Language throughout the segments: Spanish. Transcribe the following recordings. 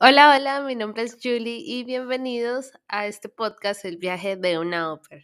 Hola, hola, mi nombre es Julie y bienvenidos a este podcast El viaje de una ópera.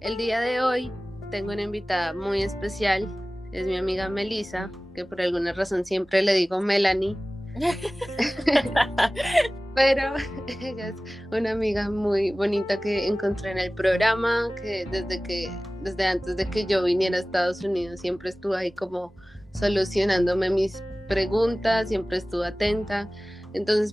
El día de hoy tengo una invitada muy especial, es mi amiga Melissa, que por alguna razón siempre le digo Melanie. Pero ella es una amiga muy bonita que encontré en el programa, que desde que, desde antes de que yo viniera a Estados Unidos, siempre estuvo ahí como solucionándome mis preguntas, siempre estuvo atenta. Entonces,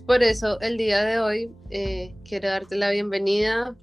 por eso el día de hoy eh, quiero darte la bienvenida.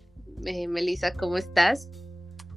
Eh, Melissa, ¿cómo estás?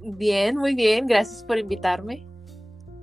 Bien, muy bien, gracias por invitarme.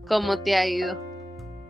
¿Cómo te ha ido?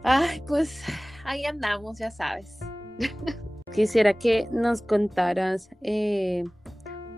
Ay, pues ahí andamos, ya sabes. Quisiera que nos contaras eh,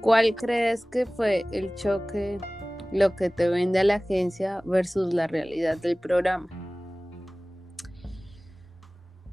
cuál crees que fue el choque, lo que te vende a la agencia versus la realidad del programa.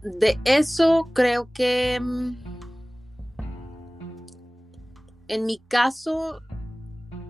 De eso creo que mm, en mi caso,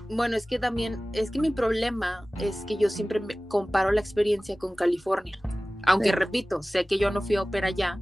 bueno, es que también, es que mi problema es que yo siempre comparo la experiencia con California. Aunque repito, sé que yo no fui a ópera allá,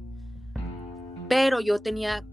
pero yo tenía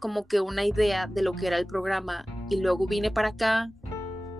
como que una idea de lo que era el programa y luego vine para acá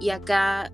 y acá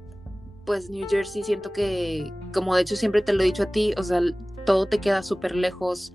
pues New Jersey siento que como de hecho siempre te lo he dicho a ti, o sea, todo te queda súper lejos.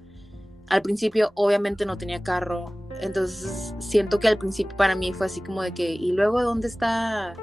Al principio obviamente no tenía carro, entonces siento que al principio para mí fue así como de que, ¿y luego dónde está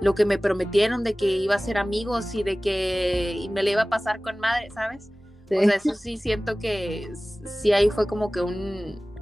lo que me prometieron de que iba a ser amigos y de que me le iba a pasar con madre, ¿sabes? O sea, eso sí siento que sí ahí fue como que un...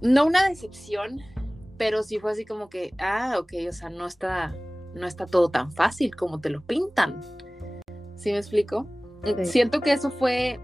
No una decepción, pero sí fue así como que, ah, ok, o sea, no está, no está todo tan fácil como te lo pintan. ¿Sí me explico? Siento que eso fue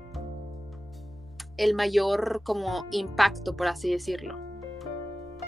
el mayor como impacto, por así decirlo.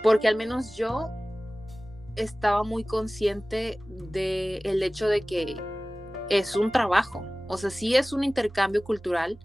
Porque al menos yo estaba muy consciente del el hecho de que es un trabajo. O sea, sí es un intercambio cultural,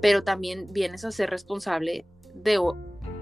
pero también vienes a ser responsable de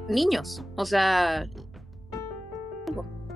niños. O sea,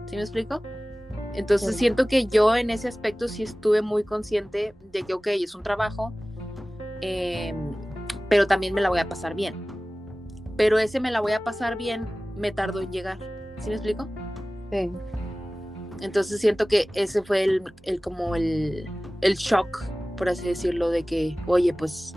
¿sí me explico? Entonces siento que yo en ese aspecto sí estuve muy consciente de que, ok, es un trabajo, em, pero también me la voy a pasar bien. Pero ese me la voy a pasar bien me tardó en llegar. ¿Sí me explico? Sí. Entonces siento que ese fue el, el como el, el shock por así decirlo, de que, oye, pues,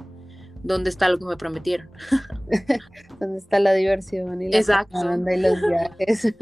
¿dónde está lo que me prometieron? ¿Dónde está la diversión y la Exacto. y los viajes?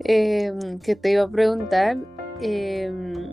Em, que te iba a preguntar, eh,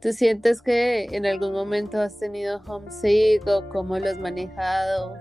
¿tú sientes que en algún momento has tenido homesick o cómo lo has manejado?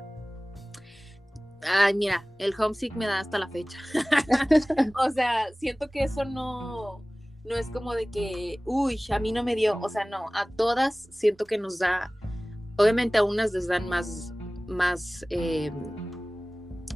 Ay, mira, el homesick me da hasta la fecha. o sea, siento que eso no, no es como de que, uy, a mí no me dio, o sea, no, a todas siento que nos da, obviamente a unas les dan más, más, eh,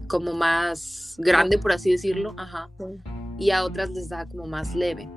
como más grande, por así decirlo, ajá, y a otras les da como más leve.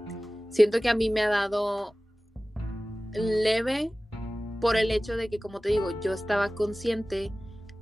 Siento que a mí me ha dado leve por el hecho de que, como te digo, yo estaba consciente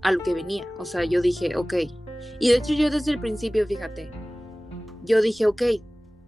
a lo que venía, o sea, yo dije, ok, y de hecho yo desde el principio, fíjate, yo dije, ok,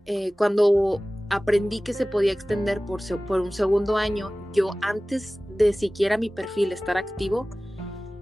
eh, cuando aprendí que se podía extender por, por un segundo año, yo antes de siquiera mi perfil estar activo,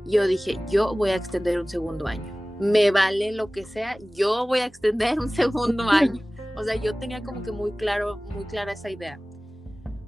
yo dije, yo voy a extender un segundo año. Me vale lo que sea, yo voy a extender un segundo año. O sea, yo tenía como que muy claro, muy clara esa idea.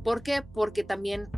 ¿Por qué? Porque también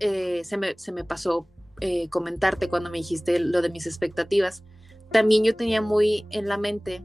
eh, se, me, se, me, pasó eh, comentarte cuando me dijiste lo de mis expectativas. También yo tenía muy en la mente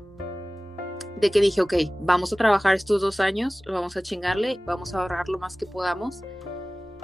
de que dije, ok, vamos a trabajar estos dos años, vamos a chingarle, vamos a ahorrar lo más que podamos,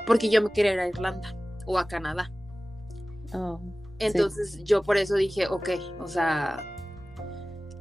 porque yo me quería ir a Irlanda o a Canadá. Oh, Entonces yo por eso dije, ok, o sea,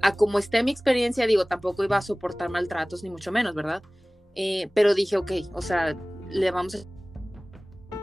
a como esté mi experiencia, digo, tampoco iba a soportar maltratos, ni mucho menos, ¿verdad? Eh, pero dije, ok, o sea, le vamos a...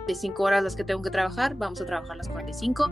De cinco horas las que tengo que trabajar, vamos a trabajar las 45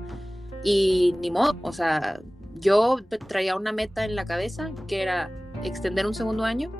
y ni modo, o sea, yo traía una meta en la cabeza que era extender un segundo año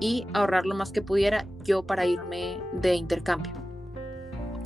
y ahorrar lo más que pudiera yo para irme de intercambio.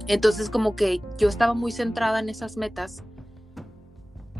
Entonces como que yo estaba muy centrada en esas metas,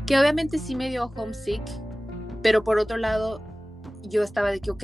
que obviamente sí me dio homesick, pero por otro lado yo estaba de que, ok,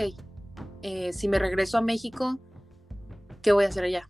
eh, si me regreso a México, ¿qué voy a hacer allá?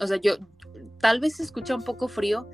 O sea, yo tal vez se escucha un poco frío,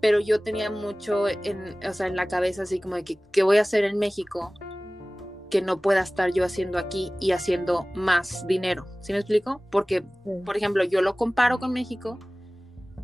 pero yo tenía mucho en, o sea, en la cabeza así como de que, ¿qué voy a hacer en México que no pueda estar yo haciendo aquí y haciendo más dinero? ¿Sí me explico? Porque, por ejemplo, yo lo comparo con México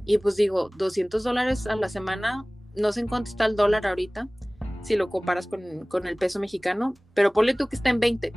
y pues digo, 200 dólares a la semana, no sé en cuánto está el dólar ahorita, si lo comparas con, con el peso mexicano, pero ponle tú que está en 20.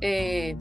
Eh,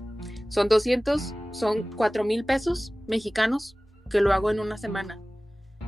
son 200, son 4 mil pesos mexicanos que lo hago en una semana.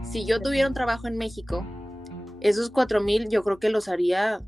Si yo tuviera un trabajo en México, esos 4 mil yo creo que los haría,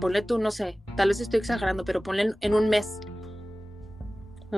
ponle tú, no sé, tal vez estoy exagerando, pero ponle en, un mes.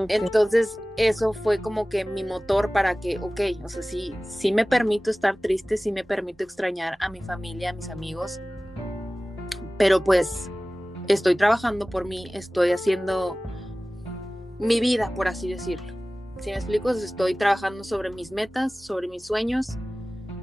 Entonces, eso fue como que mi motor para que, ok, o sea, sí, sí me permito estar triste, sí me permito extrañar a mi familia, a mis amigos, pero pues estoy trabajando por mí, estoy haciendo mi vida, por así decirlo. Si me explico, estoy trabajando sobre mis metas, sobre mis sueños.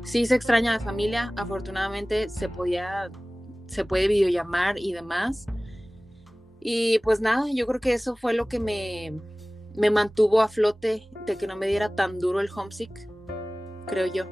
Sí se extraña la familia, afortunadamente se podía, se puede videollamar y demás. Y pues nada, yo creo que eso fue lo que me, me mantuvo a flote de que no me diera tan duro el homesick, creo yo.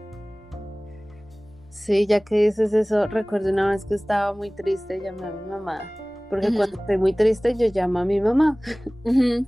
Sí, ya que dices eso, recuerdo una vez que estaba muy triste, llamé a mi mamá porque cuando estoy muy triste yo llamo a mi mamá.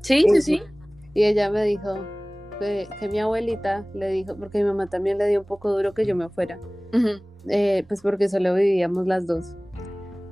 Sí, sí, sí. Y ella me dijo que, mi abuelita le dijo, porque mi mamá también le dio un poco duro que yo me fuera, eh, pues porque solo vivíamos las dos.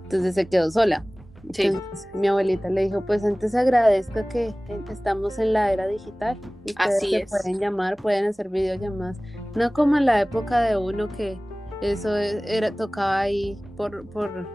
Entonces se quedó sola. Entonces, mi abuelita le dijo, pues antes agradezca que estamos en la era digital y ustedes pueden llamar, pueden hacer videollamadas. No como en la época de uno que eso era tocaba ahí por, por,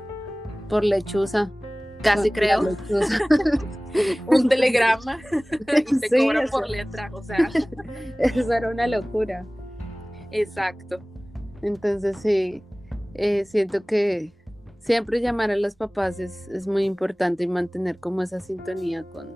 por lechuza Casi creo. un telegrama y se cobra por letra, o sea. Eso era una locura. Exacto. Entonces sí, eh, siento que siempre llamar a los papás es, muy importante y mantener como esa sintonía con...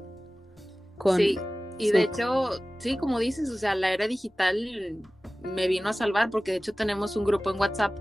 con sí, y de hecho, sí, como dices, o sea, la era digital me vino a salvar porque de hecho tenemos un grupo en WhatsApp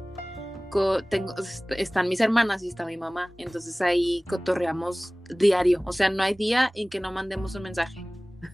tengo, están mis hermanas y está mi mamá, entonces ahí cotorreamos diario, o sea, no hay día en que no mandemos un mensaje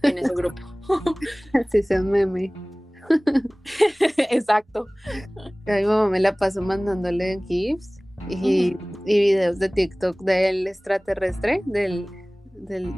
en ese grupo. Así sea un meme. Exacto. A mi mamá me la paso mandándole GIFs y, y videos de TikTok del extraterrestre, del, del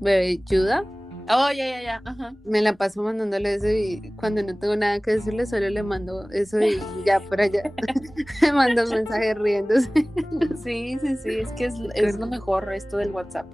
bebé Yuda Oh, ya, ya, ya. Ajá. Me la paso mandándole eso y cuando no tengo nada que decirle, solo le mando eso y ya por allá. me mando un mensaje riéndose. sí, sí, sí. Es que es, lo mejor esto del WhatsApp.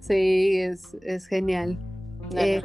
Sí, es, es genial. Eh,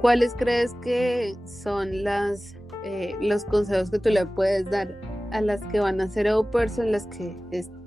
¿Cuáles crees que son las eh, los consejos que tú le puedes dar a las que van a ser opers o las que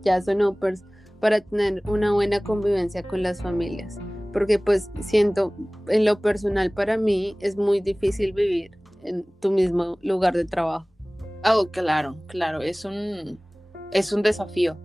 ya son opers para tener una buena convivencia con las familias? Porque pues siento en lo personal para mí es muy difícil vivir en tu mismo lugar de trabajo. Oh, claro, claro, es un, es un desafío.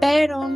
Pero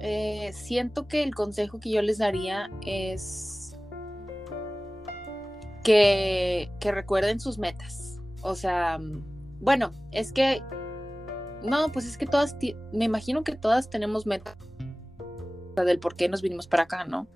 eh, siento que el consejo que yo les daría es que, que recuerden sus metas. O sea, bueno, es que, no, pues es que todas, me imagino que todas tenemos metas del por qué nos vinimos para acá, ¿no?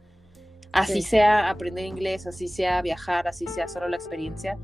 Así sea aprender inglés, así sea viajar, así sea solo la experiencia,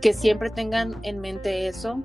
que siempre tengan en mente eso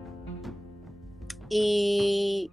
y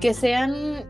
que sean,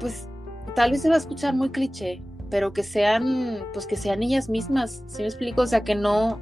pues tal vez se va a escuchar muy cliché, pero que sean, pues que sean ellas mismas, ¿sí me explico? O sea, que no,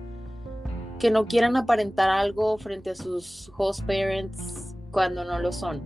que no quieran aparentar algo frente a sus host parents cuando no lo son,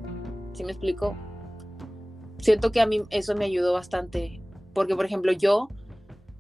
¿sí me explico? Siento que a mí eso me ayudó bastante, porque por ejemplo yo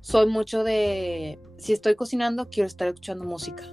soy mucho de, si estoy cocinando, quiero estar escuchando música.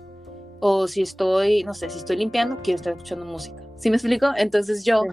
O si estoy, no sé, si estoy limpiando, quiero estar escuchando música. ¿Sí me explico? Entonces yo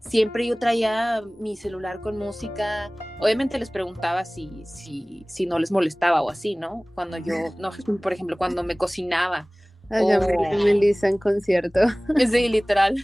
siempre yo traía mi celular con música. Obviamente les preguntaba si, si, si no les molestaba o así, ¿no? Cuando yo, no, por ejemplo, cuando me cocinaba. Ay, o... Melissa en concierto. Sí, literal.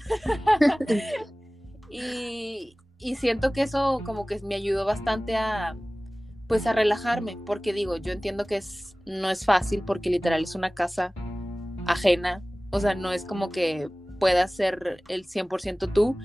y, y siento que eso como que me ayudó bastante a pues a relajarme, porque digo, yo entiendo que es no es fácil porque literal es una casa ajena, o sea, no es como que puedas ser el 100% tú,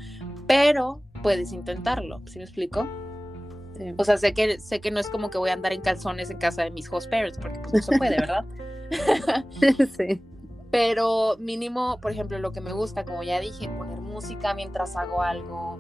pero puedes intentarlo, ¿sí me explico? O sea, sé que, sé que no es como que voy a andar en calzones en casa de mis host parents, porque pues no se puede, ¿verdad? sí. Pero mínimo, por ejemplo, lo que me gusta, como ya dije, poner música mientras hago algo,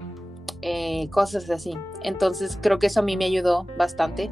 eh, cosas así. Entonces creo que eso a mí me ayudó bastante.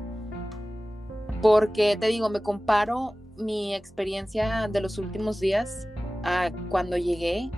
Porque te digo, me comparo mi experiencia de los últimos días a cuando llegué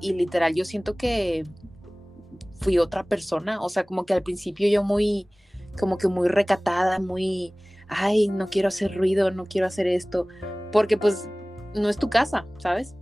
y literal yo siento que fui otra persona, o sea, como que al principio yo muy, como que muy recatada, muy, ay, no quiero hacer ruido, no quiero hacer esto, porque pues no es tu casa, ¿sabes?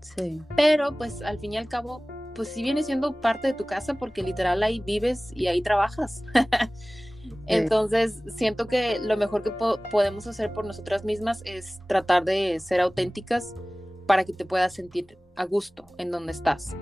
Sí. Pero pues al fin y al cabo, pues sí viene siendo parte de tu casa porque literal ahí vives y ahí trabajas. Entonces, siento que lo mejor que podemos hacer por nosotras mismas es tratar de ser auténticas para que te puedas sentir a gusto en donde estás.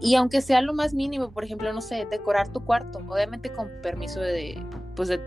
Y aunque sea lo más mínimo, por ejemplo, no sé, decorar tu cuarto, obviamente con permiso de, pues de,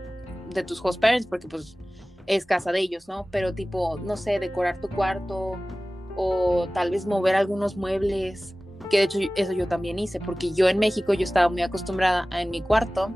de tus host parents, porque pues es casa de ellos, ¿no? Pero tipo, no sé, decorar tu cuarto o tal vez mover algunos muebles, que de hecho eso yo también hice, porque yo en México yo estaba muy acostumbrada a en mi cuarto,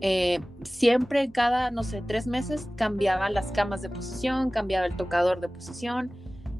eh, siempre cada, no sé, tres meses cambiaba las camas de posición, cambiaba el tocador de posición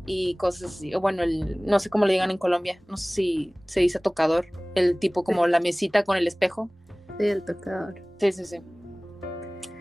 y cosas así, o bueno, el, no sé cómo le digan en Colombia, no sé si se dice tocador, el tipo como la mesita con el espejo. Sí, el tocador. Sí, sí, sí.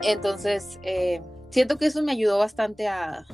Entonces, eh, siento que eso me ayudó bastante a,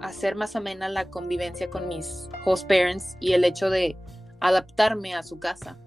hacer más amena la convivencia con mis host parents y el hecho de adaptarme a su casa.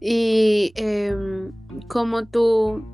Y eh, cómo tú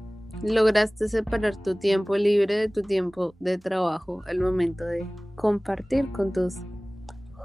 lograste separar tu tiempo libre de tu tiempo de trabajo al momento de compartir con tus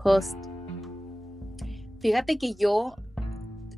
hosts. Fíjate que yo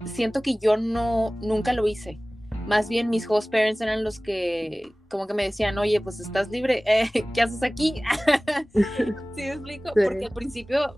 siento que yo no nunca lo hice más bien mis host parents eran los que como que me decían, oye, pues estás libre, eh, ¿qué haces aquí? ¿Sí me explico? Porque al principio,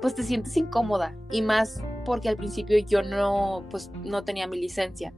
pues te sientes incómoda y más porque al principio yo no, pues no tenía mi licencia.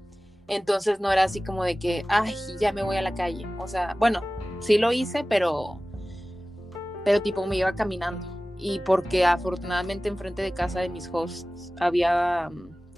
Entonces no era así como de que, ay, ya me voy a la calle. O sea, bueno, sí lo hice, pero, pero tipo me iba caminando. Y porque afortunadamente enfrente de casa de mis hosts había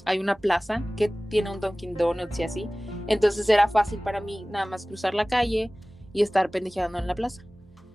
hay una plaza que tiene un Dunkin' Donuts y así. Entonces era fácil para mí nada más cruzar la calle y estar pendejeando en la plaza.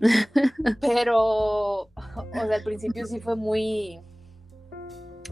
Pero, o sea, al principio sí fue muy,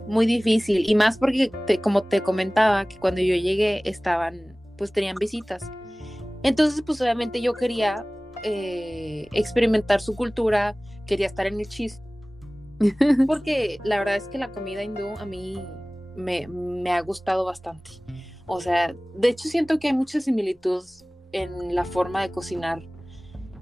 muy difícil. Y más porque, como te comentaba, que cuando yo llegué estaban, pues tenían visitas. Entonces, pues obviamente yo quería eh, experimentar su cultura, quería estar en el chiste. Porque la verdad es que la comida hindú a mí me, ha gustado bastante. O sea, de hecho siento que hay mucha similitud en la forma de cocinar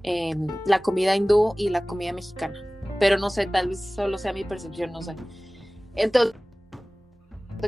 em, la comida hindú y la comida mexicana. Pero no sé, tal vez solo sea mi percepción, no sé. Entonces,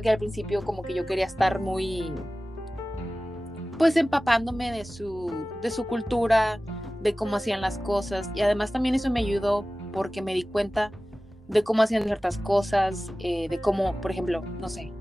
que al principio como que yo quería estar muy, pues empapándome de su, de su cultura, de cómo hacían las cosas. Y además también eso me ayudó porque me di cuenta de cómo hacían ciertas cosas, eh, de cómo, por ejemplo, no sé,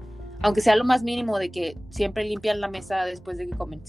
aunque sea lo más mínimo de que siempre limpian la mesa después de que comen.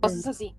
Cosas así.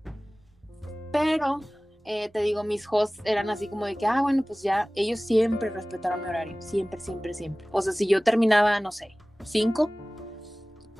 Pero, eh, te digo, mis hosts eran así como de que, ah, bueno, pues ya, ellos siempre respetaron mi horario, siempre, siempre, siempre. O sea, si yo terminaba, no sé, 5,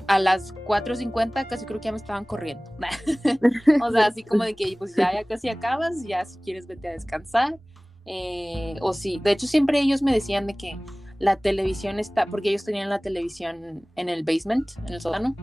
a las 4.50 casi creo que ya me estaban corriendo. o sea, así como de que, pues ya, ya casi acabas, ya si quieres vete a descansar eh, o sí, de hecho siempre ellos me decían de que la televisión está, porque ellos tenían la televisión en el basement, en el sótano.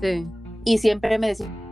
Sí. Y siempre me decían,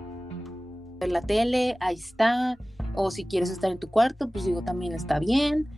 la tele, ahí está, o si quieres estar en tu cuarto, pues digo, también está bien.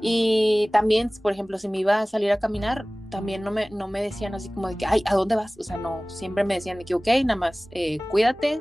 Y también, por ejemplo, si me iba a salir a caminar, también no me, no me decían así como de que, ay, ¿a dónde vas? O sea, no, siempre me decían de que, ok, nada más eh, cuídate,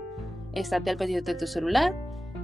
estate al pendiente de tu celular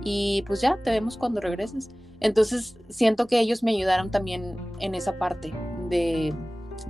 y pues ya, te vemos cuando regreses. Entonces siento que ellos me ayudaron también en esa parte de,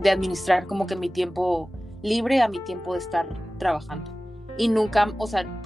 administrar como que mi tiempo libre a mi tiempo de estar trabajando. Y nunca, o sea,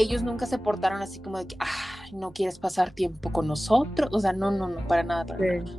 ellos nunca se portaron así como de que, ah, no quieres pasar tiempo con nosotros. O sea, no, no, no, para nada, para nada.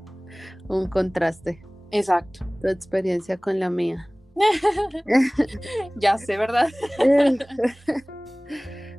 Un contraste. Exacto. Tu experiencia con la mía. ya sé, ¿verdad?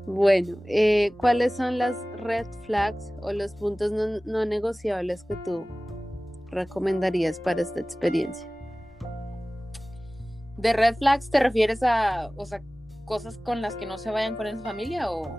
Bueno, eh, ¿cuáles son las red flags o los puntos no, negociables que tú recomendarías para esta experiencia? ¿De red flags te refieres a, o sea, cosas con las que no se vayan con esa familia o...?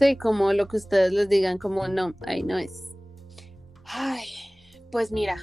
Sí, como lo que ustedes les digan, como no, ahí no es. Ay, pues mira,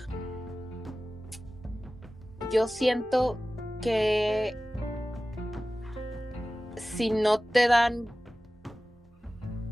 yo siento que si no te dan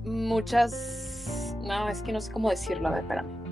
muchas... No, es que no sé cómo decirlo, a ver, espérame.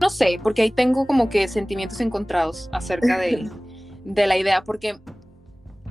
No sé, porque ahí tengo como que sentimientos encontrados acerca de, de la idea, porque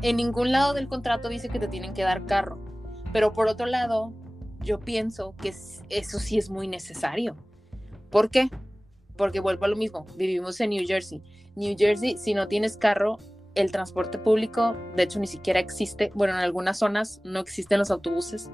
en ningún lado del contrato dice que te tienen que dar carro, pero por otro lado, yo pienso que eso sí es muy necesario. ¿Por qué? Porque vuelvo a lo mismo, vivimos en New Jersey. New Jersey, si no tienes carro, el transporte público, de hecho, ni siquiera existe. Bueno, en algunas zonas no existen los autobuses.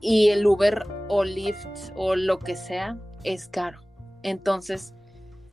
Y el Uber o Lyft o lo que sea es caro. Entonces,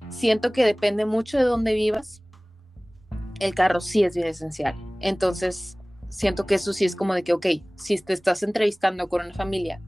siento que depende mucho de dónde vivas. El carro sí es bien esencial. Entonces, siento que eso sí es como de que, ok, si te estás entrevistando con una familia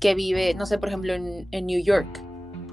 que vive, no sé, por ejemplo, en, New York,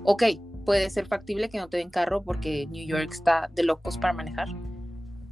ok, puede ser factible que no te den carro porque New York está de locos para manejar.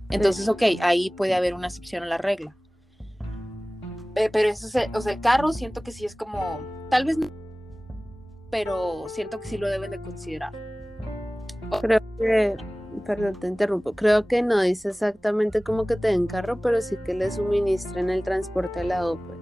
Entonces, ok, ahí puede haber una excepción a la regla. Eh, pero eso, o sea, el carro siento que sí es como, tal vez, pero siento que sí lo deben de considerar. Creo que perdón, te interrumpo. Creo que no dice exactamente como que te den carro, pero sí que le suministren el transporte a la OPE.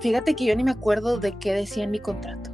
Fíjate que yo ni me acuerdo de qué decía en mi contrato.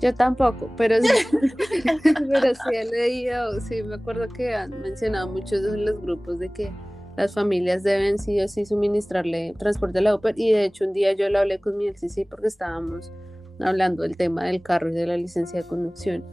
Yo tampoco, pero sí, pero sí he leído, sí me acuerdo que han mencionado muchos de los grupos de que las familias deben sí o sí suministrarle transporte a la OPE y de hecho un día yo lo hablé con mi sí porque estábamos hablando del tema del carro y de la licencia de conducción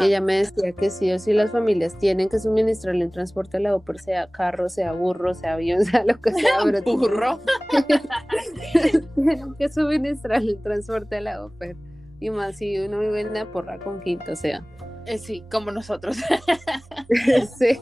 y ella me decía que sí o sí las familias tienen que suministrarle un transporte a la OPER, sea carro, sea burro, sea avión, sea lo que sea. burro. tienen que suministrarle el transporte a la OPER. Y más si uno vive en la porra con quinto, o sea. Eh, sí, como nosotros. sí.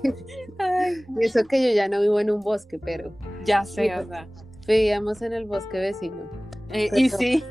Y eso que yo ya no vivo en un bosque, pero. Ya sé, o sea. Vivíamos en el bosque vecino. Eh, y sí.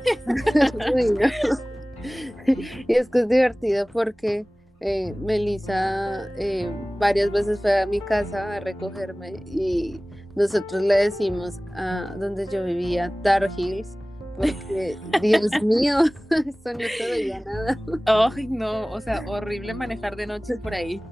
y es que es divertido porque eh, Melissa eh, varias veces fue a mi casa a recogerme y nosotros le decimos a donde yo vivía Dark Hills porque Dios mío, esto no se veía nada. Ay, no, o sea, horrible manejar de noche por ahí.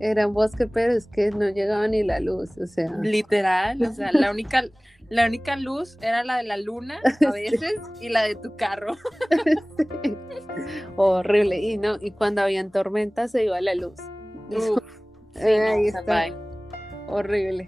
Era un bosque, pero es que no llegaba ni la luz, o sea. Literal, o sea, la única, la única luz era la de la luna a veces y la de tu carro. Horrible. Y no, y cuando habían tormentas se iba la luz. Ahí está. Horrible.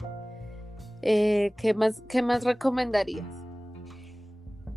Eh, ¿qué, más, ¿Qué más recomendarías?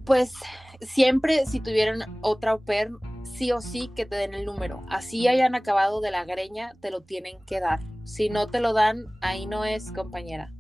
Pues siempre si tuvieran otra au pair, sí o sí que te den el número. Así hayan acabado de la greña, te lo tienen que dar. Si no te lo dan, ahí no es compañera.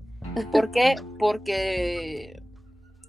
¿Por qué? Porque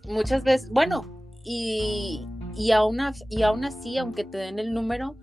muchas veces, bueno, y, y, aún, y aún así, aunque te den el número,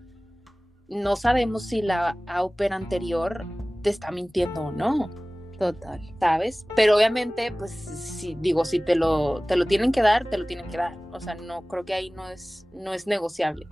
no sabemos si la AUPER anterior te está mintiendo o no. Total. ¿Sabes? Pero obviamente, pues, si digo, si te lo, te lo tienen que dar, te lo tienen que dar. O sea, no creo que ahí no es, no es negociable.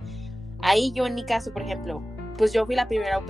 Ahí yo en mi caso, por ejemplo, pues yo fui la primera au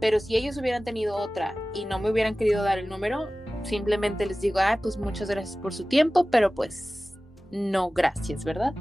Pero si ellos hubieran tenido otra y no me hubieran querido dar el número, simplemente les digo, ah, pues muchas gracias por su tiempo, pero pues no gracias, ¿verdad?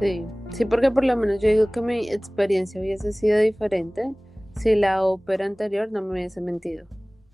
Sí, sí, porque por lo menos yo digo que mi experiencia hubiese sido diferente si la ópera anterior no me hubiese mentido.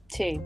Sí.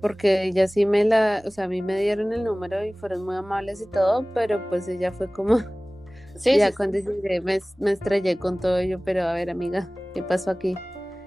Porque ella sí me la, o sea, a mí me dieron el número y fueron muy amables y todo, pero pues ella fue como, sí, ya cuando llegué me, me, estrellé con todo ello, pero a ver amiga, ¿qué pasó aquí?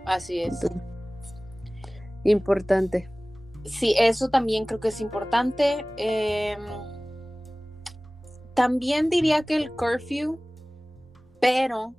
Así es. importante sí, eso también creo que es importante. Em, también diría que el curfew, pero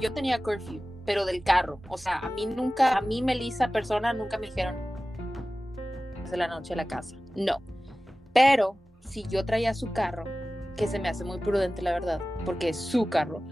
yo tenía curfew, pero del carro. O sea, a mí nunca, a mí, Melissa, persona, nunca me dijeron de la noche a la casa. No. Pero si yo traía su carro, que se me hace muy prudente, la verdad, porque es su carro,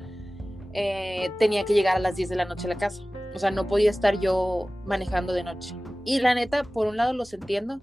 eh, tenía que llegar a las 10 de la noche a la casa. O sea, no podía estar yo manejando de noche. Y la neta, por un lado los entiendo,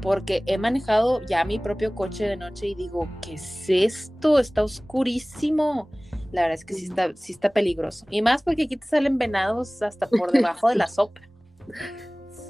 porque he manejado ya mi propio coche de noche y digo, ¿qué es esto? Está oscurísimo. La verdad es que sí está, sí está peligroso. Y más porque aquí te salen venados hasta por debajo de la sopa.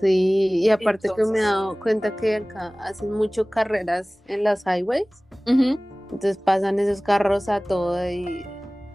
Sí, y aparte que me he dado cuenta que acá hacen mucho carreras en las highways. Entonces pasan esos carros a todo y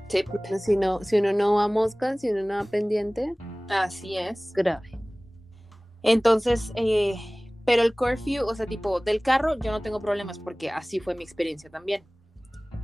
sí. si, no, si uno no va a mosca, si uno no va pendiente. Así es. Grave. Entonces, eh, pero el curfew, o sea, tipo, del carro yo no tengo problemas porque así fue mi experiencia también.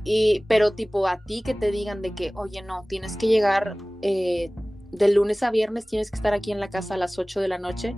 Y, pero tipo, a ti que te digan de que, oye, no, tienes que llegar eh, de lunes a viernes, tienes que estar aquí en la casa a las 8 de la noche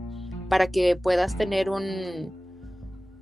para que puedas tener un,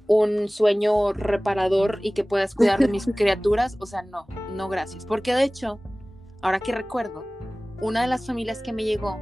un sueño reparador y que puedas cuidar de mis criaturas. O sea, no, no gracias. Porque de hecho, ahora que recuerdo, una de las familias que me llegó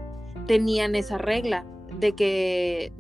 tenían esa regla de que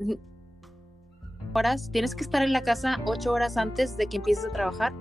horas, tienes que estar en la casa ocho horas antes de que empieces a trabajar,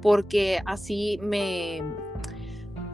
porque así me,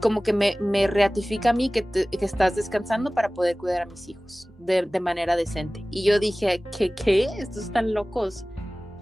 como que me, me reatifica a mí que, que, estás descansando para poder cuidar a mis hijos de, de manera decente. Y yo dije, ¿qué? ¿Qué? Estos están locos.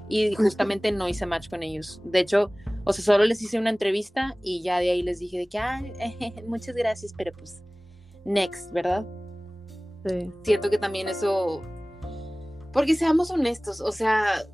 Y justamente no hice match con ellos. De hecho, o sea, solo les hice una entrevista y ya de ahí les dije de que, ah, muchas gracias, pero pues, next, ¿verdad? Sí. Siento que también eso porque seamos honestos, o sea,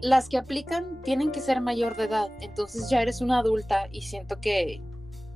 las que aplican tienen que ser mayor de edad, entonces ya eres una adulta y siento que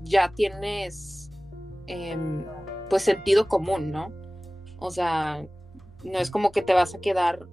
ya tienes em, pues sentido común, ¿no? O sea, no es como que te vas a quedar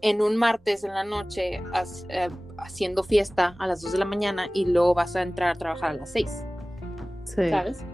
en un martes en la noche eh, haciendo fiesta a las 2 de la mañana y luego vas a entrar a trabajar a las 6. Sí. ¿Sabes?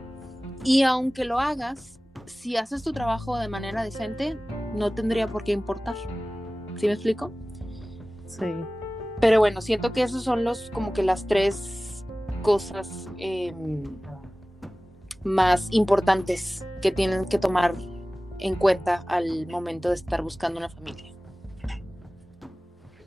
Y aunque lo hagas, si haces tu trabajo de manera decente, no tendría por qué importar. ¿Sí me explico? Sí. Pero bueno, siento que esos son los como que las tres cosas em, más importantes que tienen que tomar en cuenta al momento de estar buscando una familia.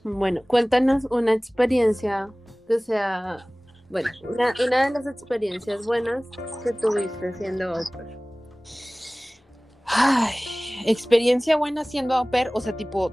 Bueno, cuéntanos una experiencia que sea, bueno, una, una de las experiencias buenas que tuviste siendo au Ay, experiencia buena siendo au pair, o sea, tipo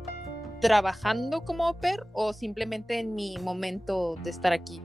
trabajando como au pair o simplemente en mi momento de estar aquí.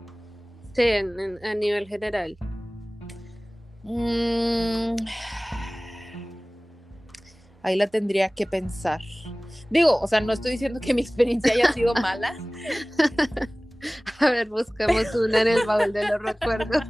Sí, a nivel general. Mm, ahí la tendría que pensar. Digo, o sea, no estoy diciendo que mi experiencia haya sido mala. A ver, buscamos una en el baúl de los recuerdos.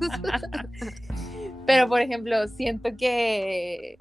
Pero, por ejemplo, siento que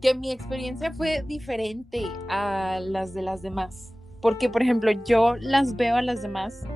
que mi experiencia fue diferente a las de las demás. Porque, por ejemplo, yo las veo a las demás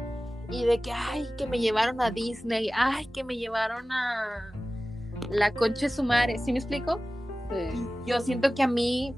y de que, ay, que me llevaron a Disney, ay, que me llevaron a la Concha de Sumare, ¿sí me explico? Yo siento que a mí,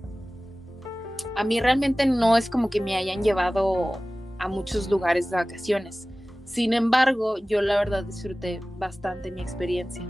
a mí realmente no es como que me hayan llevado a muchos lugares de vacaciones. Sin embargo, yo la verdad disfruté bastante mi experiencia.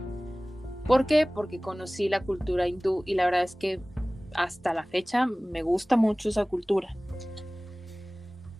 ¿Por qué? Porque conocí la cultura hindú y la verdad es que hasta la fecha me gusta mucho esa cultura.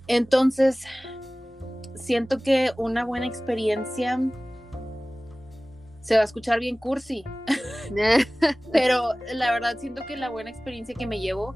Entonces, siento que una buena experiencia se va a escuchar bien cursi, pero la verdad siento que la buena experiencia que me llevo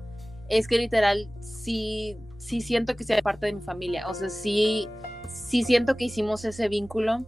es que literal sí, sí siento que sea parte de mi familia, o sea, sí, sí siento que hicimos ese vínculo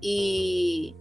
y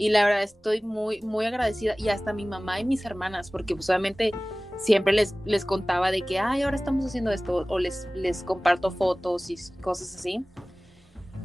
y la verdad estoy muy, muy agradecida y hasta mi mamá y mis hermanas, porque pues obviamente siempre les, les contaba de que, ay, ahora estamos haciendo esto, o les, les comparto fotos y cosas así.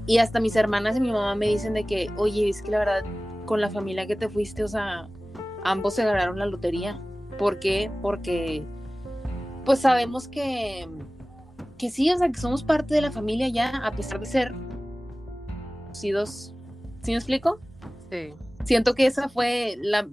Y hasta mis hermanas y mi mamá me dicen de que, oye, es que la verdad, con la familia que te fuiste, o sea, ambos se ganaron la lotería. ¿Por qué? Porque, pues sabemos que, que sí, o sea, que somos parte de la familia ya, a pesar de ser conocidos. ¿Sí me explico? Sí siento que esa fue la,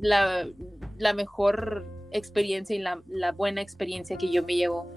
mejor experiencia y la, buena experiencia que yo me llevo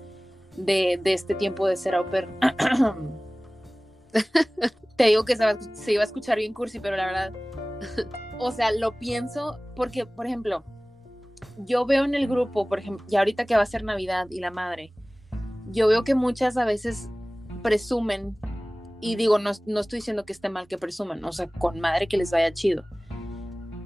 de, este tiempo de ser au pair. Te digo que se, iba a escuchar bien cursi, pero la verdad, o sea, lo pienso porque, por ejemplo, yo veo en el grupo, por ejemplo, y ahorita que va a ser Navidad y la madre, yo veo que muchas a veces presumen, y digo, no, no estoy diciendo que esté mal que presuman, o sea, con madre que les vaya chido,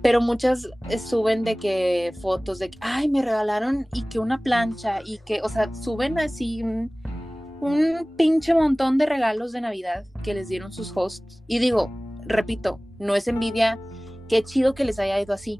pero muchas eh, suben de que fotos de que, ay, me regalaron y que una plancha y que, o sea, suben así un pinche montón de regalos de Navidad que les dieron sus hosts. Y digo, repito, no es envidia, qué chido que les haya ido así.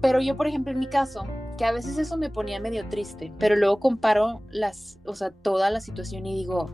Pero yo, por ejemplo, en mi caso, que a veces eso me ponía medio triste, pero luego comparo las, o sea, toda la situación y digo,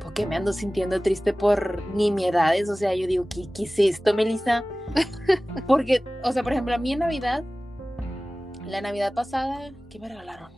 ¿por qué me ando sintiendo triste por nimiedades? O sea, yo digo, ¿qué, qué es esto, Melissa? Porque, o sea, por ejemplo, a mí en Navidad, la Navidad pasada, ¿qué me regalaron?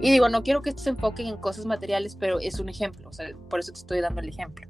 y digo, no quiero que esto se enfoque en cosas materiales, pero es un ejemplo, o sea, por eso te estoy dando el ejemplo.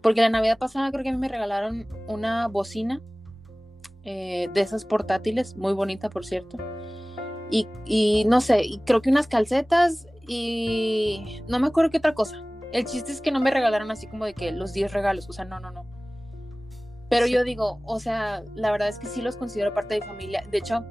Porque la Navidad pasada creo que a mí me regalaron una bocina eh, de esas portátiles, muy bonita por cierto. Y, no sé, y creo que unas calcetas y no me acuerdo qué otra cosa. El chiste es que no me regalaron así como de que los 10 regalos, o sea, no, no, no. Pero yo digo, o sea, la verdad es que sí los considero parte de mi familia. De hecho,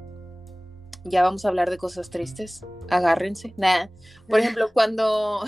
ya vamos a hablar de cosas tristes. Agárrense. Nada. Por ejemplo, cuando,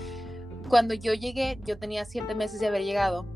cuando yo llegué, yo tenía siete meses de haber llegado.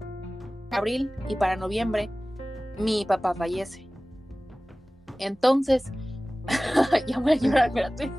Abril y para noviembre mi papá fallece. Entonces, ya voy a llorar, espérate.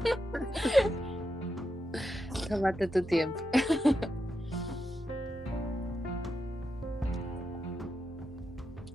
Tómate tu tiempo.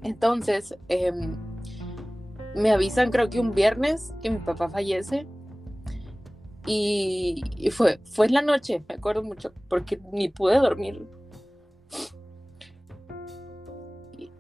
Entonces, em, me avisan creo que un viernes que mi papá fallece. Y, fue, fue en la noche, me acuerdo mucho, porque ni pude dormir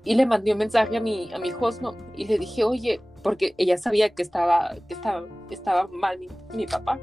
y le mandé un mensaje a mi, a mi host y le dije, oye, porque ella sabía que estaba, que estaba, estaba mal mi, papá.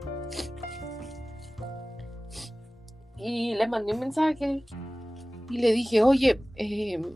Y le mandé un mensaje y le dije, oye, em,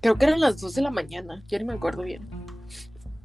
creo que eran las 2 de la mañana, ya no me acuerdo bien.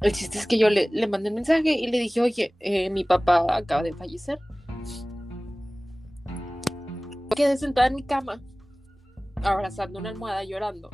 El chiste es que yo le, le mandé un mensaje y le dije, oye, eh, mi papá acaba de fallecer. Quedé sentada en mi cama, abrazando una almohada llorando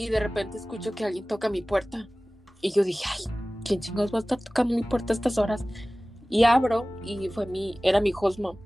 y de repente escucho que alguien toca mi puerta. Y yo dije, ay, ¿quién chingados va a estar tocando mi puerta a estas horas? Y abro y fue mi, era mi Josmo.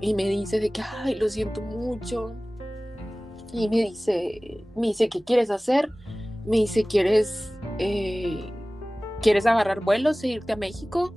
Y me dice de que, ay, lo siento mucho. Y me dice, me dice, ¿qué quieres hacer? Me dice, ¿quieres, eh, ¿quieres agarrar vuelos e irte a México?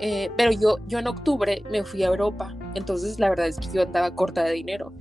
Eh, pero yo, yo en octubre me fui a Europa. Entonces la verdad es que yo andaba corta de dinero.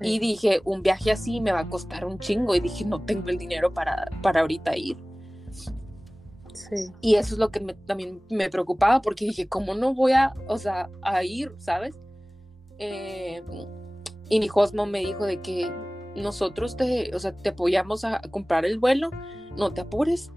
Y dije, un viaje así me va a costar un chingo. Y dije, no tengo el dinero para, para ahorita ir. Sí. Y eso es lo que también me preocupaba porque dije, ¿cómo no voy a, o sea, a ir, sabes? Eh, y mi Josmo me dijo de que nosotros te, o sea, te apoyamos a comprar el vuelo, no te apures.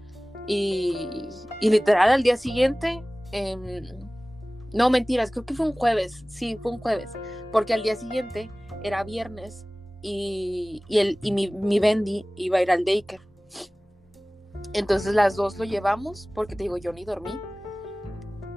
Y, y literal al día siguiente, em, no mentiras, creo que fue un jueves, sí, fue un jueves, porque al día siguiente era viernes y, el, y mi, mi Bendy iba a ir al daycare. Entonces las dos lo llevamos, porque te digo, yo ni dormí.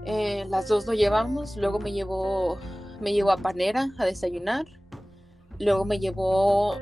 Eh, las dos lo llevamos, luego me llevó, me llevó a Panera a desayunar, luego me llevó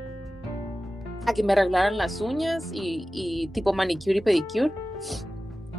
a que me arreglaran las uñas y, tipo manicure y pedicure.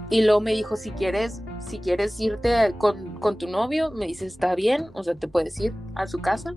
Y luego me dijo, si quieres, si quieres irte con, con, tu novio, me dice, está bien, o sea, te puedes ir a su casa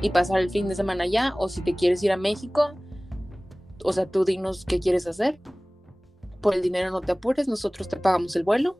y pasar el fin de semana allá, o si te quieres ir a México, o sea, tú dinos qué quieres hacer. Por el dinero no te apures, nosotros te pagamos el vuelo.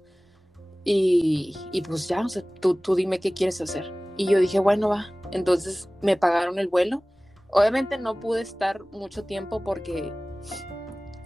Y, y pues ya, o sea, tú, tú dime qué quieres hacer. Y yo dije, bueno, va. Entonces me pagaron el vuelo. Obviamente no pude estar mucho tiempo porque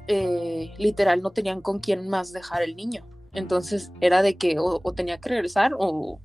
eh, literal no tenían con quién más dejar el niño. Entonces era de que o, tenía que regresar o,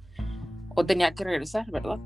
o, tenía que regresar, ¿verdad?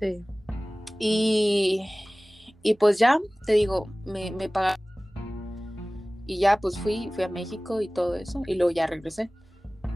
Sí. Y, y pues ya, te digo, me, me pagaron. Y ya pues fui, fui a México y todo eso. Y luego ya regresé.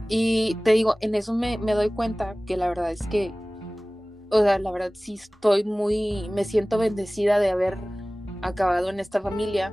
Y te digo, en eso me, me doy cuenta que la verdad es que, o sea, la verdad sí estoy muy, me siento bendecida de haber acabado en esta familia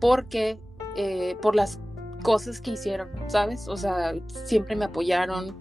porque eh, por las cosas que hicieron, ¿sabes? O sea, siempre me apoyaron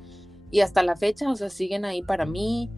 y hasta la fecha, o sea, siguen ahí para mí.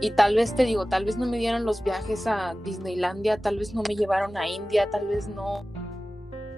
Y tal vez te digo, tal vez no me dieron los viajes a Disneylandia, tal vez no me llevaron a India, tal vez no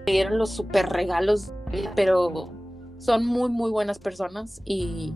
me dieron los super regalos, pero son muy, muy buenas personas y,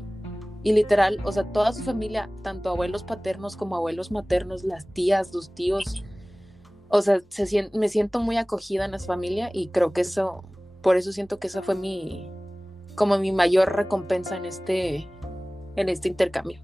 y literal, o sea, toda su familia, tanto abuelos paternos como abuelos maternos, las tías, los tíos, o sea, se, me siento muy acogida en esa familia y creo que eso, por eso siento que esa fue mi, como mi mayor recompensa en este, en este intercambio.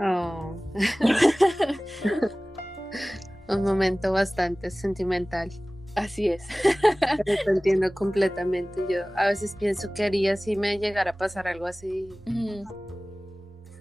Oh. Un momento bastante sentimental. Así es. Pero te entiendo completamente. Yo a veces pienso que haría si me llegara a pasar algo así.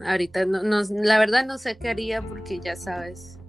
Ahorita no, no, la verdad no sé qué haría porque ya sabes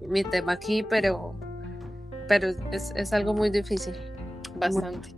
mi, tema aquí, pero, pero es, es algo muy difícil. Bastante.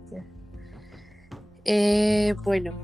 Eh, bueno,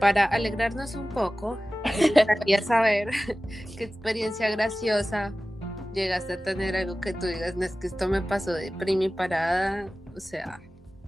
para alegrarnos un poco, quería saber qué experiencia graciosa llegaste a tener algo que tú digas, no es que esto me pasó de primi parada, o sea,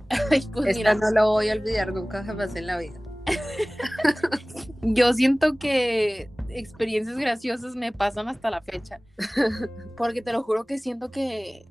pues no lo voy a olvidar nunca jamás en la vida. Yo siento que experiencias graciosas me pasan hasta la fecha, porque te lo juro que siento que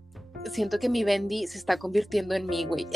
siento que mi Bendy se está convirtiendo en mí, güey.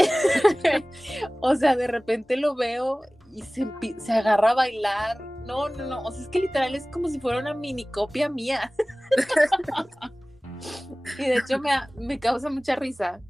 o sea, de repente lo veo y se, se agarra a bailar. No, no, no. O sea, es que literal es como si fuera una mini copia mía. y de hecho me, me causa mucha risa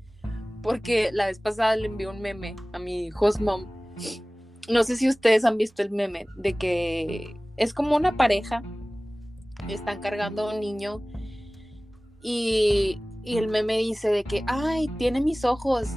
porque la vez pasada le envié un meme a mi host mom. No sé si ustedes han visto el meme de que es como una pareja, están cargando a un niño y y el meme dice de que, ay, tiene mis ojos.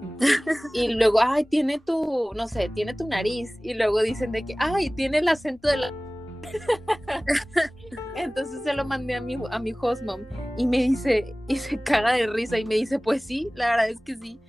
y luego, ay, tiene tu, no sé, tiene tu nariz. Y luego dicen de que, ay, tiene el acento de la... Entonces se lo mandé a mi, a mi host mom y me dice, y se caga de risa y me dice, pues sí, la verdad es que sí.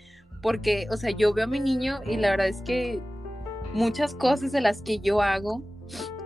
Porque, o sea, yo veo a mi niño y la verdad es que muchas cosas de las que yo hago,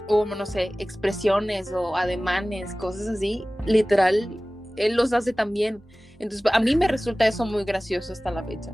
o no sé, expresiones o ademanes, cosas así, literal, él los hace también. Entonces, a mí me resulta eso muy gracioso hasta la fecha.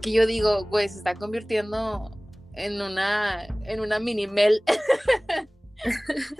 Que yo digo, güey, se está convirtiendo en una, en una mini mel.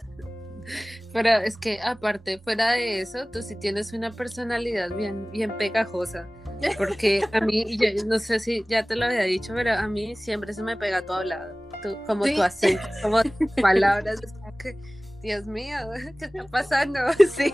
Pero es que aparte, fuera de eso, tú sí tienes una personalidad bien, bien pegajosa. Porque a mí, yo no sé si ya te lo había dicho, pero a mí siempre se me pega todo hablado. Tú, como tu acento, como tus palabras, es como que Dios mío, ¿qué está pasando? Sí.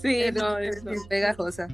Sí, no, es pegajosa.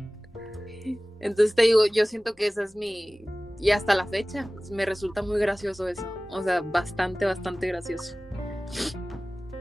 Entonces te digo, yo siento que esa es mi. Y hasta la fecha, me resulta muy gracioso eso. O sea, bastante, bastante gracioso.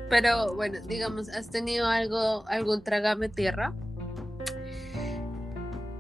Pero bueno, digamos, ¿has tenido algo, algún trágame tierra?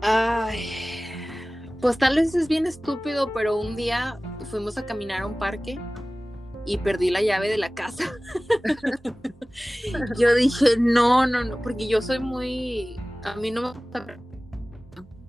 Ay. Pues tal vez es bien estúpido, pero un día fuimos a caminar a un parque y perdí la llave de la casa. yo dije, no, no, no, porque yo soy muy, a mí no me gusta,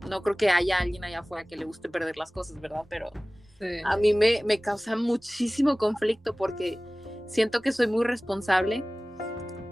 no creo que haya alguien allá afuera que le guste perder las cosas, ¿verdad? Pero a mí me, me causa muchísimo conflicto porque siento que soy muy responsable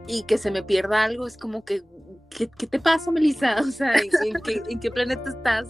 y que se me pierda algo es como que, ¿qué, te pasa, Melissa? O sea, ¿en, qué, ¿en, qué, planeta estás?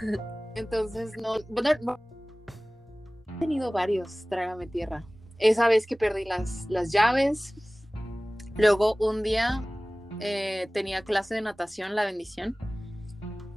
Entonces, no, He tenido varios, trágame tierra. Esa vez que perdí las, las llaves. Luego un día eh, tenía clase de natación, la bendición.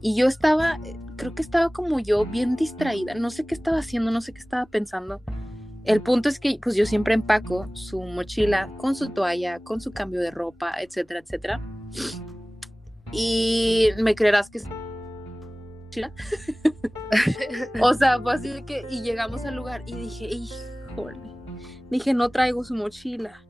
Y yo estaba, creo que estaba como yo, bien distraída. No sé qué estaba haciendo, no sé qué estaba pensando. El punto es que pues yo siempre empaco su mochila con su toalla, con su cambio de ropa, etcétera, etcétera. Y me creerás que o sea, fue así que, y llegamos al lugar y dije, híjole, dije, no traigo su mochila.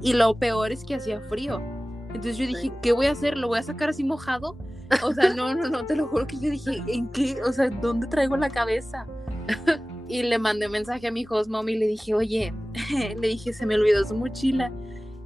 Y lo peor es que hacía frío. Entonces yo dije, ¿qué voy a hacer? ¿Lo voy a sacar así mojado? O sea, no, no, no, te lo juro que yo dije, ¿en qué? O sea, ¿dónde traigo la cabeza? y le mandé mensaje a mi host mom y le dije, oye, le dije, se me olvidó su mochila.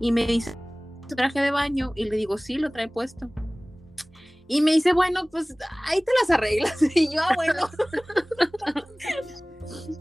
Y me dice, ¿tu traje de baño? Y le digo, sí, lo trae puesto. Y me dice, bueno, pues ahí te las arreglas. Y yo, ah, bueno.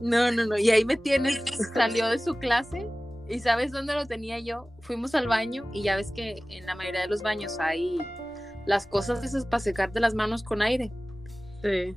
no, no, no. Y ahí me tienes. Salió de su clase. ¿Y sabes dónde lo tenía yo? Fuimos al baño y ya ves que en la mayoría de los baños hay las cosas esas para secarte las manos con aire.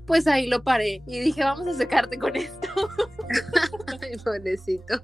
Pues ahí lo paré y dije, vamos a secarte con esto. Ay, pobrecito.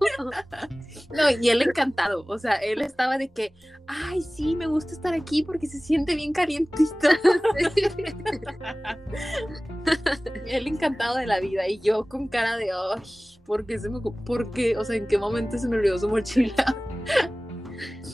No, y él encantado, o sea, él estaba de que, ay, sí, me gusta estar aquí porque se siente bien calientito. él encantado de la vida y yo con cara de, ay, ¿por qué se me, por qué? O sea, ¿en qué momento se me olvidó su mochila?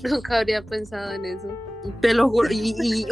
Nunca habría pensado en eso. Te lo juro, y,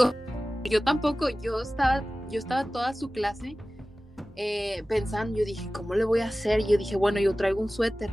yo tampoco, yo estaba yo estaba toda su clase eh, pensando, yo dije, ¿cómo le voy a hacer? Yo dije, bueno, yo traigo un suéter,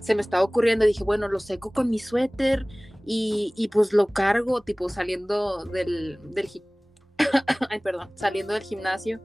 se me estaba ocurriendo, dije, bueno, lo seco con mi suéter y, y pues lo cargo, tipo saliendo del, del ay, perdón, saliendo del gimnasio.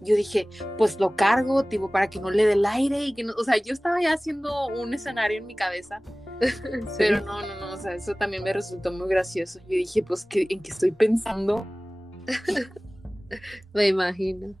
Yo dije, pues lo cargo, tipo, para que no le dé el aire y que no, o sea, yo estaba ya haciendo un escenario en mi cabeza. Pero no, no, no, o sea, eso también me resultó muy gracioso. Yo dije, pues, ¿qué, ¿en qué estoy pensando? me imagino.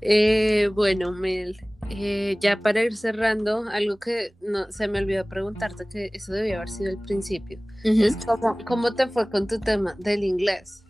Eh, bueno, Mel, eh, ya para ir cerrando, algo que no se me olvidó preguntarte, que eso debía haber sido el principio. es cómo, te fue con tu tema del inglés?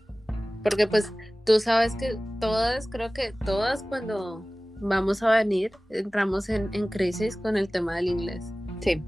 Porque pues tú sabes que todas, creo que todas cuando vamos a venir, entramos en, crisis con el tema del inglés. Sí.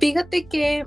Fíjate que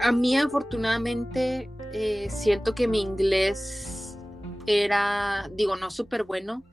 a mí afortunadamente eh, siento que mi inglés era, digo, no súper bueno,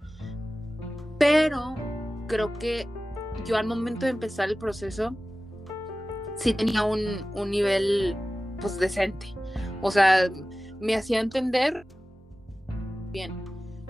pero creo que yo al momento de empezar el proceso sí tenía un, nivel pues decente. O sea, me hacía entender bien.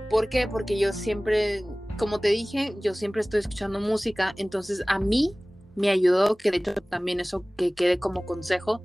¿Por qué? Porque yo siempre, como te dije, yo siempre estoy escuchando música, entonces a mí me ayudó, que de hecho también eso que quede como consejo,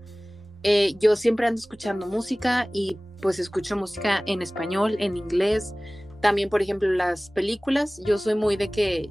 eh, yo siempre ando escuchando música y pues escucho música en español, en inglés, también por ejemplo las películas, yo soy muy de que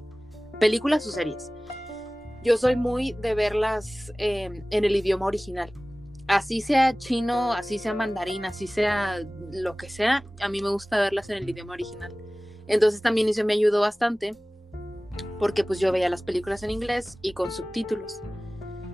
películas o series. Yo soy muy de verlas em, en el idioma original. Así sea chino, así sea mandarín, así sea lo que sea, a mí me gusta verlas en el idioma original. Entonces también eso me ayudó bastante porque pues yo veía las películas en inglés y con subtítulos.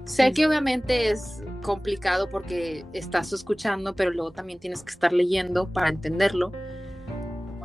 Sé que obviamente es complicado porque estás escuchando, pero luego también tienes que estar leyendo para entenderlo.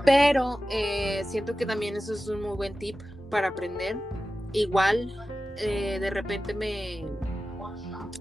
Pero eh, siento que también eso es un muy buen tip para aprender. Igual, eh, de repente me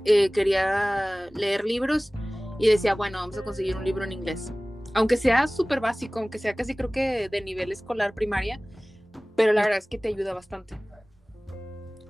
eh, quería leer libros y decía, bueno, vamos a conseguir un libro en inglés. Aunque sea súper básico, aunque sea casi creo que de nivel escolar primaria, pero la verdad es que te ayuda bastante.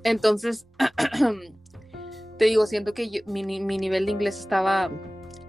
Entonces, te digo, siento que mi, nivel de inglés estaba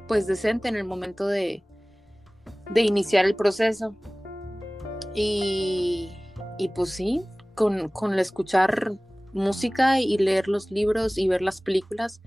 pues decente en el momento de, de iniciar el proceso. Y, y pues sí, con, con escuchar música y leer los libros y ver las películas,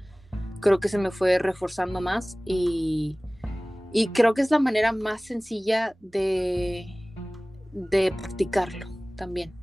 creo que se me fue reforzando más y, y creo que es la manera más sencilla de, de practicarlo también.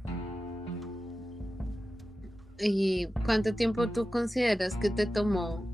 ¿Y cuánto tiempo tú consideras que te tomó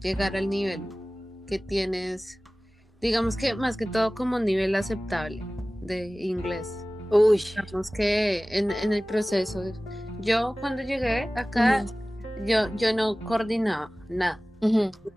llegar al nivel que tienes, digamos que más que todo como nivel aceptable de inglés? Uy. Digamos que en, el proceso, yo cuando llegué acá, yo, yo no coordinaba nada.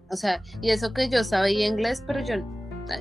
O sea, y eso que yo sabía inglés, pero yo,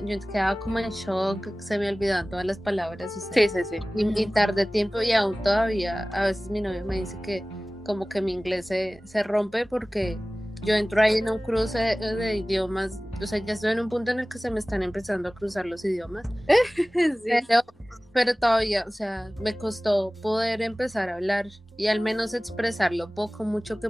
yo quedaba como en shock, se me olvidaban todas las palabras. sí, sí, sí. Y, y tarde tiempo y aún todavía, a veces mi novio me dice que como que mi inglés se, se rompe porque yo entro ahí en un cruce de, idiomas, o sea, ya estoy en un punto en el que se me están empezando a cruzar los idiomas, pero, todavía, o sea, me costó poder empezar a hablar y al menos expresar lo poco, mucho que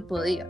podía.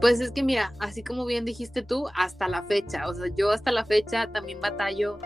Pues es que mira, así como bien dijiste tú, hasta la fecha, o sea, yo hasta la fecha también batallo,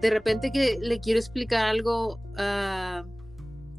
de repente que le quiero explicar algo a,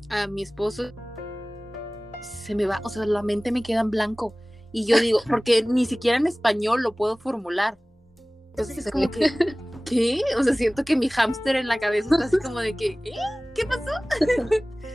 a mi esposo, se me va, o sea, la mente me queda en blanco y yo digo, porque ni siquiera en español lo puedo formular. Entonces es como que, ¿qué? O sea, siento que mi hámster en la cabeza está así como de que, ¿eh? ¿Qué pasó?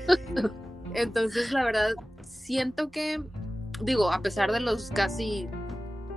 Entonces, la verdad, siento que, digo, a pesar de los casi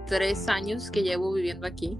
tres años que llevo viviendo aquí,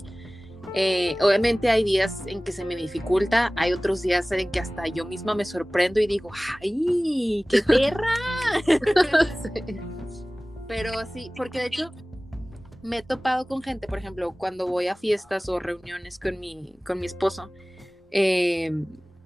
eh, obviamente hay días en que se me dificulta, hay otros días en que hasta yo misma me sorprendo y digo, ¡ay, qué perra! sí. Pero sí, porque de hecho me he topado con gente, por ejemplo, cuando voy a fiestas o reuniones con mi, con mi esposo, em,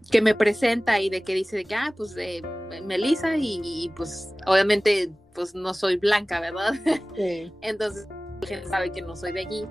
que me presenta y de que dice de que, ah, pues de Melissa y, pues obviamente pues no soy blanca, ¿verdad? Sí. Entonces, la gente sabe que no soy de allí.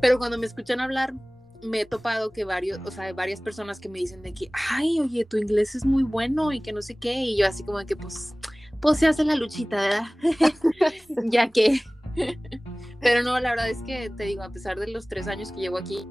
Pero cuando me escuchan hablar, me he topado que varios, o sea, varias personas que me dicen de que, ay, oye, tu inglés es muy bueno y que no sé qué, y yo así como de que, pues, pues se hace la luchita, ¿verdad? ya que. Pero no, la verdad es que te digo, a pesar de los tres años que llevo aquí,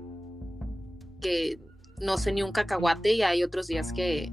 que no sé ni un cacahuate y hay otros días que,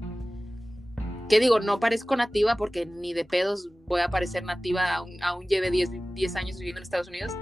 que digo, no parezco nativa porque ni de pedos voy a parecer nativa, aún, aún lleve 10, 10 años viviendo en Estados Unidos,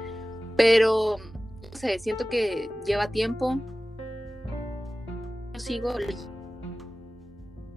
pero, sé, siento que lleva tiempo. Yo sigo,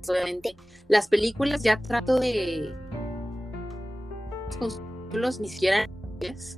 obviamente, las películas ya trato de ni siquiera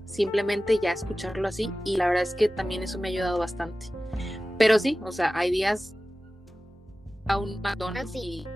simplemente ya escucharlo así y la verdad es que también eso me ha ayudado bastante. Pero sí, o sea, hay días a un McDonald's y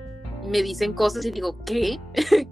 me dicen cosas y digo, ¿qué?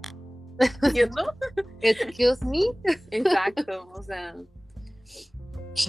Excuse me. Exacto, o sea.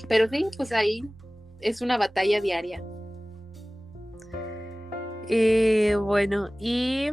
Pero sí, pues ahí es una batalla diaria. Eh, bueno, y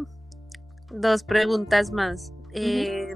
dos preguntas más. Eh,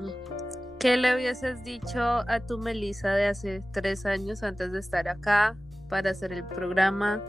¿Qué le hubieses dicho a tu Melissa de hace tres años antes de estar acá para hacer el programa?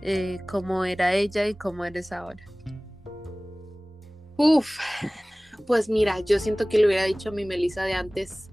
Eh, ¿Cómo era ella y cómo eres ahora? Uf, pues mira, yo siento que le hubiera dicho a mi Melissa de antes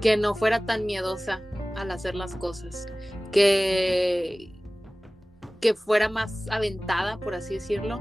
que no fuera tan miedosa al hacer las cosas, que, que fuera más aventada, por así decirlo,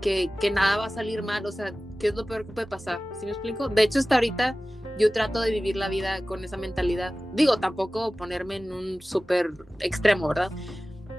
que, que nada va a salir mal, o sea, ¿qué es lo peor que puede pasar? ¿Sí me explico? De hecho, hasta ahorita yo trato de vivir la vida con esa mentalidad. Digo, tampoco ponerme en un súper extremo, ¿verdad?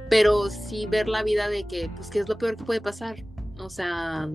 Pero sí ver la vida de que, pues, ¿qué es lo peor que puede pasar? O sea,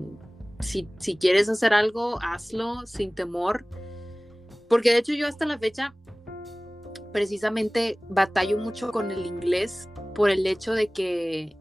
si, si quieres hacer algo, hazlo sin temor. Porque de hecho yo hasta la fecha precisamente batallo mucho con el inglés por el hecho de que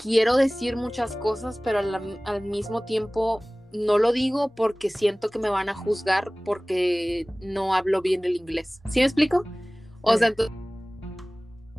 quiero decir muchas cosas, pero al, mismo tiempo no lo digo porque siento que me van a juzgar porque no hablo bien el inglés. ¿Sí me explico? O sea, entonces,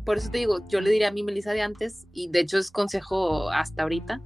por eso te digo, yo le diría a mi Melissa de antes, y de hecho es consejo hasta ahorita,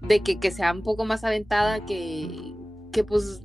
de que, que sea un poco más aventada, que, que pues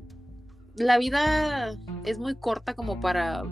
la vida es muy corta como para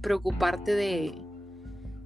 preocuparte de,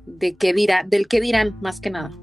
de qué dirá, del qué dirán más que nada.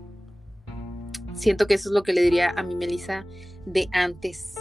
Siento que eso es lo que le diría a mi Melissa de antes.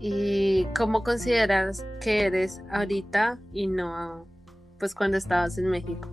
¿Y cómo consideras que eres ahorita y no pues cuando estabas en México?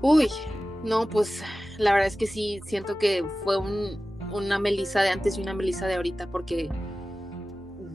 Uy, no, pues la verdad es que sí, siento que fue un, una Melissa de antes y una Melissa de ahorita, porque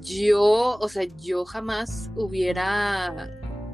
yo, o sea, yo jamás hubiera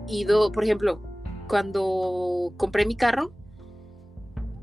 ido, por ejemplo, cuando compré mi carro,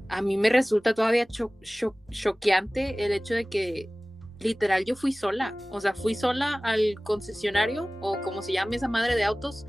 a mí me resulta todavía choqueante el hecho de que literal yo fui sola, o sea, fui sola al concesionario o como se llame esa madre de autos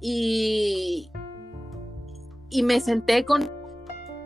y, y me senté con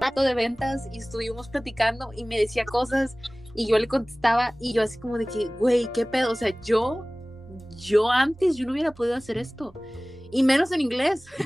rato de ventas y estuvimos platicando y me decía cosas y yo le contestaba y yo así como de que, güey, ¿qué pedo? O sea, yo, yo antes, yo no hubiera podido hacer esto. Y menos en inglés.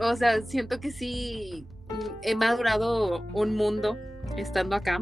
O sea, siento que sí he madurado un mundo estando acá.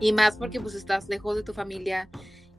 Y más porque pues estás lejos de tu familia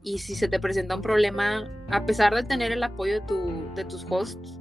y si se te presenta un problema, a pesar de tener el apoyo de, tu, de tus hosts,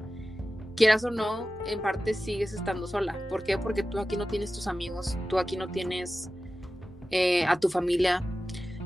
quieras o no, en parte sigues estando sola. ¿Por qué? Porque tú aquí no tienes tus amigos, tú aquí no tienes eh, a tu familia.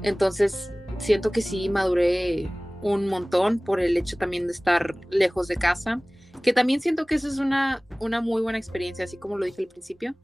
Entonces, siento que sí maduré un montón por el hecho también de estar lejos de casa, que también siento que eso es una, una muy buena experiencia, así como lo dije al principio,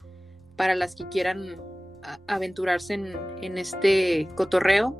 para las que quieran aventurarse en, en este cotorreo.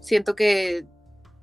Siento que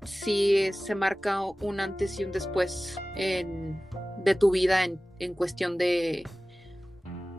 sí se marca un antes y un después en, de tu vida en, cuestión de,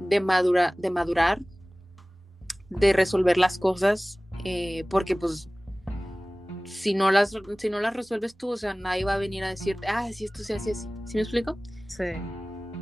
de, madura, de madurar, de resolver las cosas, eh, porque pues si no, las, si no las resuelves tú, o sea, nadie va a venir a decirte, ah, si esto se hace así. ¿Sí me explico? Sí.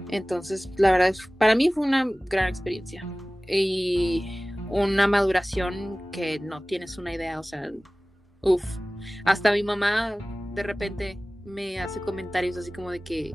Entonces, la verdad, para mí fue una gran experiencia y una maduración que no tienes una idea, o sea, uff. Hasta mi mamá de repente me hace comentarios así como de que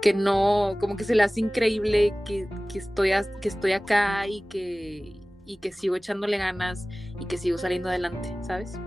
que no, como que se le hace increíble que, estoy, que estoy acá y que, y que sigo echándole ganas y que sigo saliendo adelante, ¿sabes?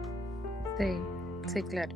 Sí, sí, claro.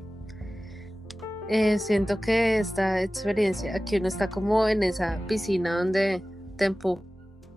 Eh, siento que esta experiencia, aquí uno está como en esa piscina donde te empuja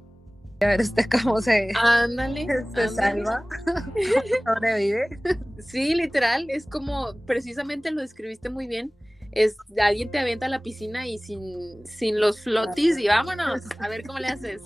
a ver este cómo se, ándale, se salva, sobrevive. Sí, literal, es como, precisamente lo describiste muy bien, es alguien te avienta a la piscina y sin, sin los flotis y vámonos, a ver cómo le haces.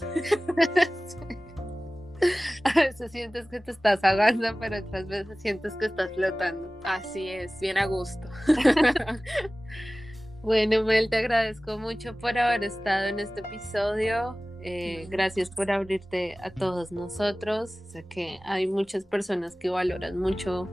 A veces sientes que te estás ahogando, pero otras veces sientes que estás flotando. Así es, bien a gusto. bueno, Mel, te agradezco mucho por haber estado en este episodio. Eh, gracias por abrirte a todos nosotros. Sé que hay muchas personas que valoran mucho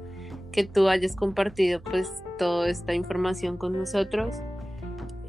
que tú hayas compartido pues toda esta información con nosotros.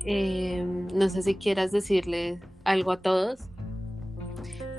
Eh, no sé si quieras decirle algo a todos.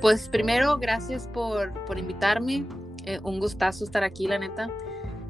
Pues primero, gracias por, por invitarme. Eh, un gustazo estar aquí, la neta.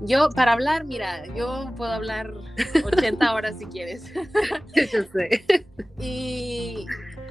Yo, para hablar, mira, yo puedo hablar 80 horas si quieres. Yo sé. Y,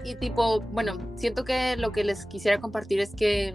y tipo, bueno, siento que lo que les quisiera compartir es que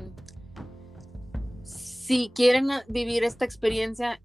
si quieren vivir esta experiencia,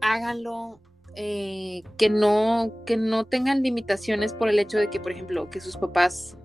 háganlo. Eh, que no que no tengan limitaciones por el hecho de que por ejemplo que sus papás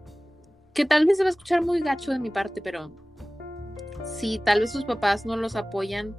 que tal vez se va a escuchar muy gacho de mi parte pero si tal vez sus papás no los apoyan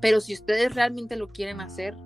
pero si ustedes realmente lo quieren hacer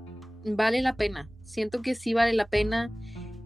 vale la pena siento que sí vale la pena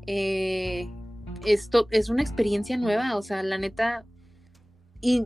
eh, esto es una experiencia nueva o sea la neta y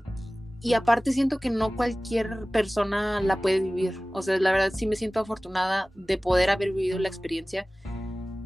y aparte siento que no cualquier persona la puede vivir. O sea, la verdad sí me siento afortunada de poder haber vivido la experiencia.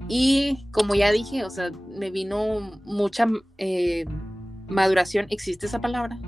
Y como ya dije, o sea, me vino mucha eh, maduración. ¿Existe esa palabra?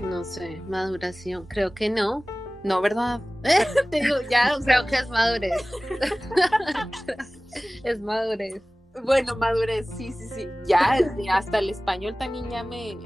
No sé, maduración. Creo que no. No, ¿verdad? Te digo, ya, creo que es madurez. es madurez. Bueno, madurez, sí, sí, sí. Ya, hasta el español también ya me,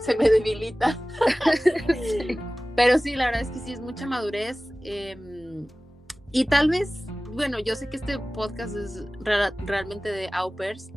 se me debilita. Pero sí, la verdad es que sí es mucha madurez. Em, y tal vez, bueno, yo sé que este podcast es realmente de au pairs,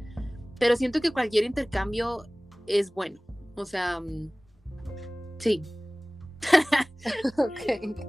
pero siento que cualquier intercambio es bueno. O sea, mm, sí.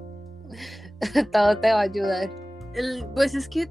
Todo te va a ayudar. pues es que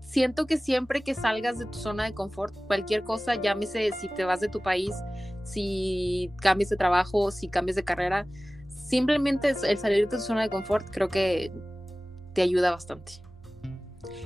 siento que siempre que salgas de tu zona de confort, cualquier cosa, llámese si te vas de tu país, si cambias de trabajo, si cambias de carrera, simplemente el salir de tu zona de confort creo que te ayuda bastante.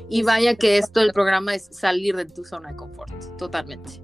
Y vaya que esto del programa es salir de tu zona de confort, totalmente.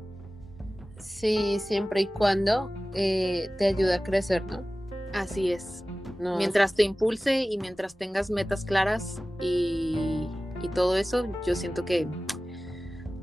Sí, siempre y cuando eh, te ayuda a crecer, ¿no? Así es. mientras te impulse y mientras tengas metas claras y y todo eso, yo siento que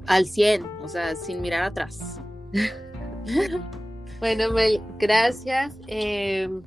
al 100, o sea, sin mirar atrás. bueno, Mel, gracias. Em,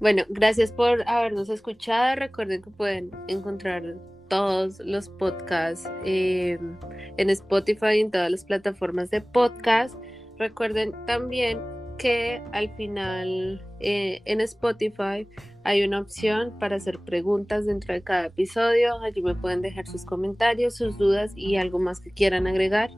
bueno, gracias por habernos escuchado. Recuerden que pueden encontrar todos los podcasts em, en Spotify y en todas las plataformas de podcast. Recuerden también que al final eh, en Spotify hay una opción para hacer preguntas dentro de cada episodio. Allí me pueden dejar sus comentarios, sus dudas y algo más que quieran agregar.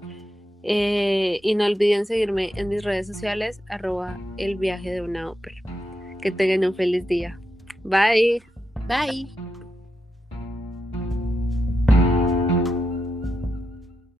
Eh, y no olviden seguirme en mis redes sociales, arroba el viaje de una ópera. Que tengan un feliz día. Bye. Bye.